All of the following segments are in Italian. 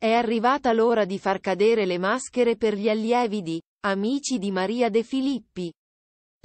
È arrivata l'ora di far cadere le maschere per gli allievi di Amici di Maria De Filippi.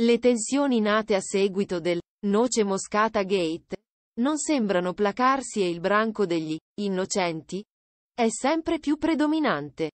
Le tensioni nate a seguito del Noce Moscata Gate non sembrano placarsi e il branco degli innocenti è sempre più predominante.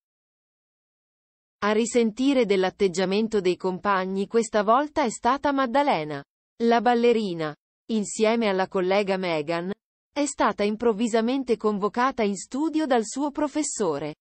A risentire dell'atteggiamento dei compagni questa volta è stata Maddalena. La ballerina, insieme alla collega Megan, è stata improvvisamente convocata in studio dal suo professore.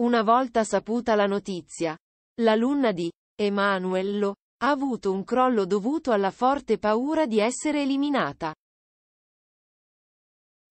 Una volta saputa la notizia, l'alunna di Emanuello ha avuto un crollo dovuto alla forte paura di essere eliminata.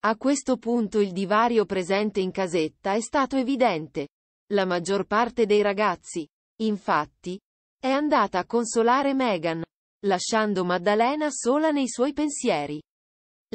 A questo punto il divario presente in casetta è stato evidente. La maggior parte dei ragazzi, infatti, è andata a consolare Megan, lasciando Maddalena sola nei suoi pensieri.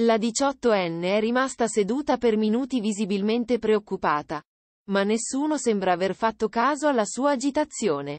La diciottenne è rimasta seduta per minuti visibilmente preoccupata, ma nessuno sembra aver fatto caso alla sua agitazione.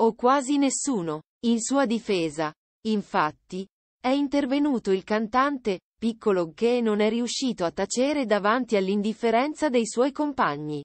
O quasi nessuno. In sua difesa, infatti, è intervenuto il cantante, piccolo che non è riuscito a tacere davanti all'indifferenza dei suoi compagni.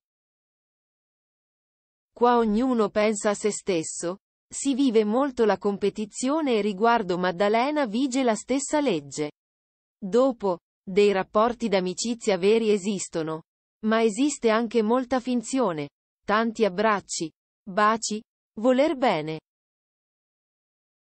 Qua ognuno pensa a se stesso, si vive molto la competizione e riguardo Maddalena vige la stessa legge. Dopo, dei rapporti d'amicizia veri esistono, ma esiste anche molta finzione, tanti abbracci, baci, voler bene.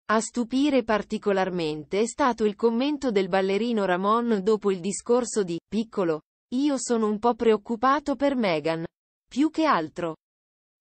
A stupire particolarmente è stato il commento del ballerino Ramon dopo il discorso di Piccolo. Io sono un po' preoccupato per Megan. Più che altro.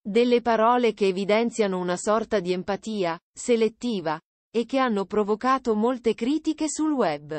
Delle parole che evidenziano una sorta di empatia, selettiva, e che hanno provocato molte critiche sul web.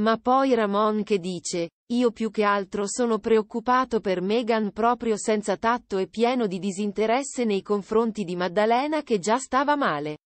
Ma poi Ramon che dice, io più che altro sono preoccupato per Meghan proprio senza tatto e pieno di disinteresse nei confronti di Maddalena che già stava male.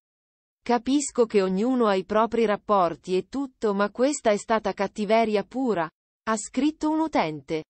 Capisco che ognuno ha i propri rapporti e tutto ma questa è stata cattiveria pura, ha scritto un utente.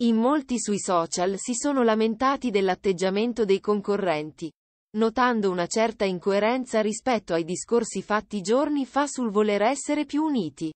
In molti sui social si sono lamentati dell'atteggiamento dei concorrenti, notando una certa incoerenza rispetto ai discorsi fatti giorni fa sul voler essere più uniti.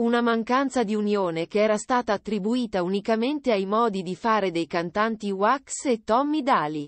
Una mancanza di unione che era stata attribuita unicamente ai modi di fare dei cantanti Wax e Tommy Daly.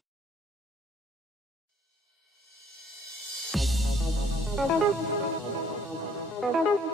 Thank you.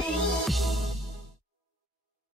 Bye.